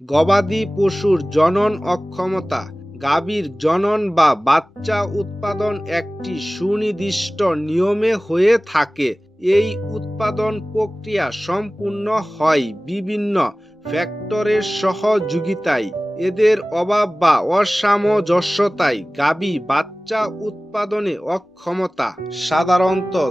গবাদি পশুর জনন অক্ষমতা, গাভীর জনন বা বাচ্চা উৎপাদন একটি সুনির্দিষ্ট নিয়মে হয়ে থাকে। এই উৎপাদন প্রক্রিয়া সম্পূর্ণ হয় বিভিন্ন ফ্যাক্টরের সহযোগিতায়। এদের অভাব বা অসামঞ্জস্যতায় গাভী বাচ্চা উৎপাদনে অক্ষমতা। সাধারণত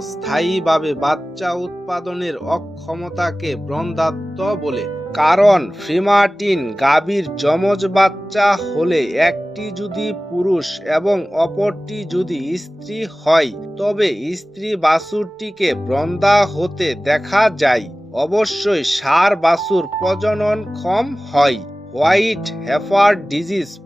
স্থায়ীভাবে বাচ্চা উৎপাদনের অক্ষমতাকে ব্রন্দাত্ম বলে। কারণ ফ্রিমার্টিন গাভীর যমজ বাচ্চা হলে একটি যদি পুরুষ এবং অপরটি যদি স্ত্রী হয়, তবে স্ত্রী বাছুরটিকে ব্রন্দা হতে দেখা যায়। অবশ্যই সার বাছুর প্রজনন ক্ষম হয়। হোয়াইট হেফার ডিজিজ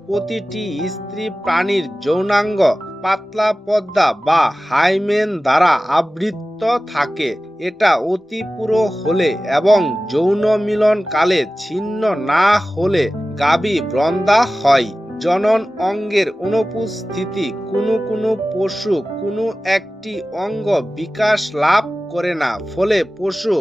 প্রতিটি স্ত্রী প্রাণীর যৌনাঙ্গ, পাতলা পদ্মা বা হাইমেন দ্বারা আবৃত থাকে। এটা অতি পুরো হলে এবং যৌন মিলনকালে ছিন্ন না হলে গাভী ব্রন্দা হয়। জনন অঙ্গের অনুপস্থিতি, কোনো কোনো পশু, কোনো একটি অঙ্গ বিকাশ লাভ করে না, ফলে পশু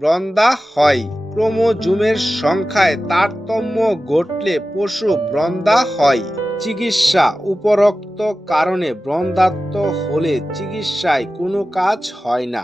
ব্রন্দা হয়। ক্রোমোজুমের সংখ্যায় তারতম্য ঘটলে পশু ব্রন্দা হয়। চিকিৎসা উপরোক্ত কারণে ব্রন্দাত্ম হলে চিকিৎসায় কোনো কাজ হয় না।